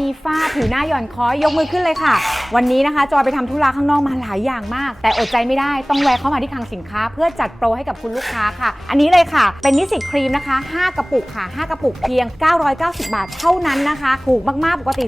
มีฝ้าผิวหน้าหย่อนคอยยกมือขึ้นเลยค่ะ วันนี้นะคะ จอยไปทำธุระข้างนอกมาหลายอย่างมาก แต่อดใจไม่ได้ต้องแวะเข้ามาที่คลังสินค้า เพื่อจัดโปรให้กับคุณลูกค้าค่ะ อันนี้เลยค่ะ เป็นนิสิตครีมนะคะ 5 กระปุกค่ะ 5 กระปุกเพียง 990 บาทเท่านั้นนะคะ ถูกมากๆปกติ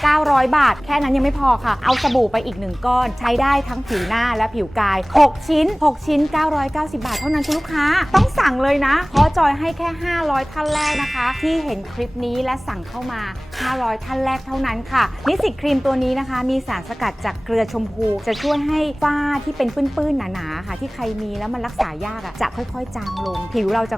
2,900 บาท แค่นั้นยังไม่พอค่ะ เอาสบู่ไปอีก1ก้อน ใช้ได้ทั้งผิวหน้าและผิวกาย 6 ชิ้น 6 ชิ้น 990 บาท เท่านั้นคุณลูกค้าต้องสั่งเลยนะเพราะจอยให้แค่ 500 ท่านแรกนะคะ ที่เห็นคลิปนี้และสั่งเข้ามา 500ท่านแรกเท่านั้นค่ะ นิสิตครีมตัวนี้นะคะ มีสารสกัดจากเกลือชมพู จะช่วยให้ฝ้าที่เป็นปื้นๆหนาๆค่ะ ที่ใครมีแล้วมันรักษายากอะจะค่อยๆ จางลง ผิวเราจะ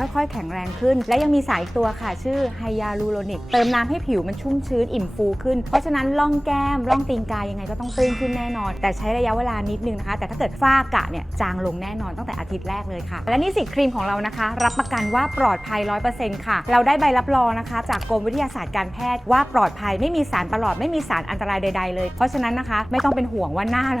ค่อยๆ แข็งแรงขึ้น และยังมีสารอีกตัวค่ะ ชื่อไฮยาลูโรนิกเติมน้ำให้ผิวมันชุ่มชื้นอิ่มฟูขึ้น เพราะฉะนั้นร่องแก้มร่องตีนกายยังไงก็ต้องตื้นขึ้นแน่นอน แต่ใช้ระยะเวลานิดนึงนะคะ แต่ถ้าเกิดฝ้ากระเนี่ยจางลงแน่นอนตั้งแต่อาทิตย์แรกเลยค่ะ และนี่สิตครีมของเรานะคะ รับประกันว่าปลอดภัย 100%ค่ะ เราได้ใบรับรองนะคะ จากกรมวิทยาศาสตร์การแพทย์ว่าปลอดภัยไม่มีสารประหลอดไม่มีสารอันตรายใด ๆ เลย เพราะฉะนั้นนะคะไม่ต้องเป็นห่วงว่าหน้าเ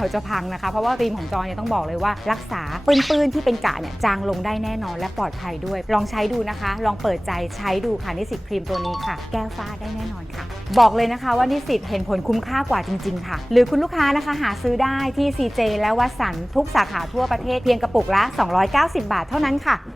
ราจะพังนะคะ เพราะว่าครีมของจอยเนี่ยต้องบอกเลยว่ารักษาปื้นๆที่เป็นกะเนี่ยจางลงได้แน่นอนและปลอดภัยด้วย ลองใช้ดูนะคะ ลองเปิดใจใช้ดูค่ะนิสิตครีมตัวนี้ค่ะ แก้ฝ้าได้แน่นอนค่ะ บอกเลยนะคะว่านิสิตเห็นผลคุ้มค่ากว่าจริง ๆ ค่ะ หรือคุณลูกค้านะคะหาซื้อได้ที่ CJ และวัสันทุกสาขาทั่วประเทศเพียงกระปุกละ 290 บาทเท่านั้นค่ะ